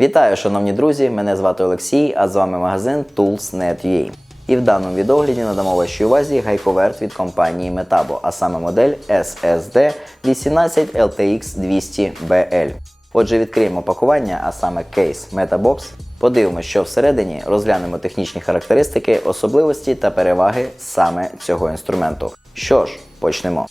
Вітаю, шановні друзі! Мене звати Олексій, а з вами магазин Tools.net.ua. І в даному відогляді надамо вашій увазі гайковерт від компанії Metabo, а саме модель SSD 18 LTX 200 BL. Отже, відкриємо пакування, а саме кейс Metabox. Подивимося, що всередині розглянемо технічні характеристики, особливості та переваги саме цього інструменту. Що ж, почнемо.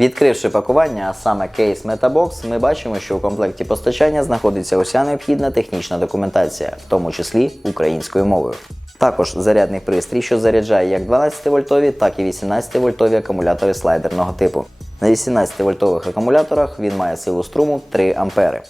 Відкривши пакування, а саме кейс Metabox, ми бачимо, що у комплекті постачання знаходиться уся необхідна технічна документація, в тому числі українською мовою. Також зарядний пристрій, що заряджає як 12 вольтові, так і 18 вольтові акумулятори слайдерного типу. На 18 вольтових акумуляторах він має силу струму 3 ампери.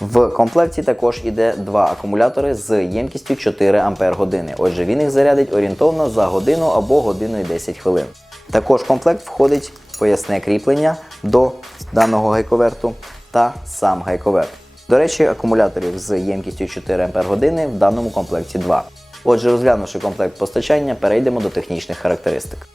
В комплекті також іде два акумулятори з ємкістю 4 Ампер години. Отже, він їх зарядить орієнтовно за годину або годину і 10 хвилин. Також комплект входить поясне кріплення до даного гайковерту та сам гайковерт. До речі, акумуляторів з ємкістю 4 Ампер години в даному комплекті 2. Отже, розглянувши комплект постачання, перейдемо до технічних характеристик.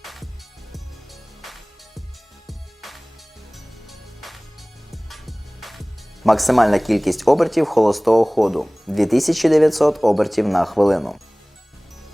Максимальна кількість обертів холостого ходу 2900 обертів на хвилину.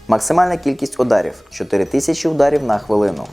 Максимальна кількість ударів 4000 ударів на хвилину.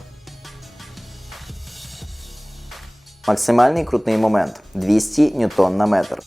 Максимальний крутний момент 200 ньютон на метр.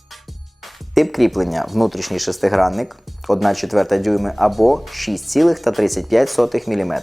Тип кріплення внутрішній шестигранник 1 четверта дюйми або 6,35 мм.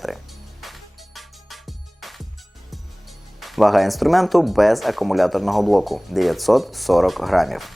Вага інструменту без акумуляторного блоку 940 грамів.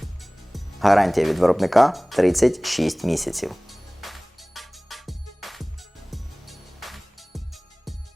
Гарантія від виробника 36 місяців.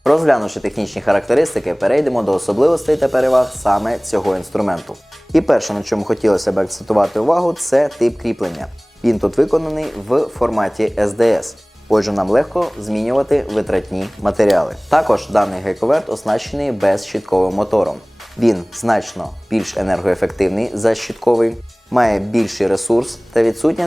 Розглянувши технічні характеристики, перейдемо до особливостей та переваг саме цього інструменту. І перше, на чому хотілося б акцентувати увагу, це тип кріплення. Він тут виконаний в форматі SDS. Отже, нам легко змінювати витратні матеріали. Також даний гайковерт оснащений безщітковим мотором. Він значно більш енергоефективний за щітковий, має більший ресурс та відсутня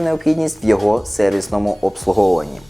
необхідність в його сервісному обслуговуванні.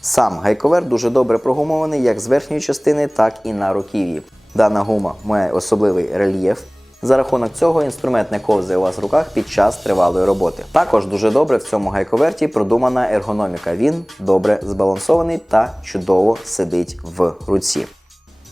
Сам гайковерт дуже добре прогумований як з верхньої частини, так і на руків'ї. Дана гума має особливий рельєф. За рахунок цього інструмент не ковзає у вас в руках під час тривалої роботи. Також дуже добре в цьому гайковерті продумана ергономіка. Він добре збалансований та чудово сидить в руці.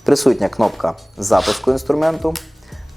Присутня кнопка запуску інструменту,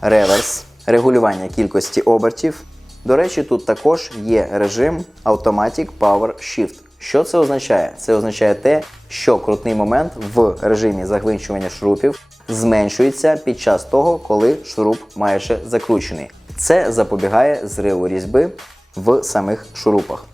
реверс, регулювання кількості обертів. До речі, тут також є режим Automatic Power Shift. Що це означає? Це означає те, що крутний момент в режимі загвинчування шурупів зменшується під час того, коли шуруп майже закручений. Це запобігає зриву різьби в самих шурупах.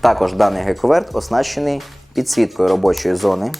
Також даний гайковерт оснащений підсвіткою робочої зони,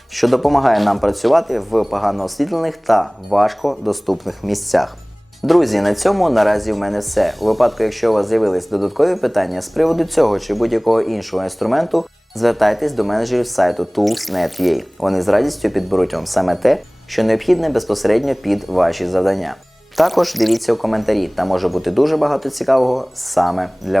що допомагає нам працювати в погано освітлених та важко доступних місцях. Друзі, на цьому наразі в мене все. У випадку, якщо у вас з'явились додаткові питання з приводу цього чи будь-якого іншого інструменту, звертайтесь до менеджерів сайту Tools.net.ua. Вони з радістю підберуть вам саме те, що необхідне безпосередньо під ваші завдання. Також дивіться у коментарі, там може бути дуже багато цікавого саме для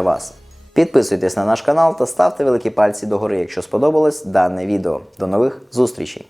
вас. Підписуйтесь на наш канал та ставте великі пальці догори, якщо сподобалось дане відео. До нових зустрічей!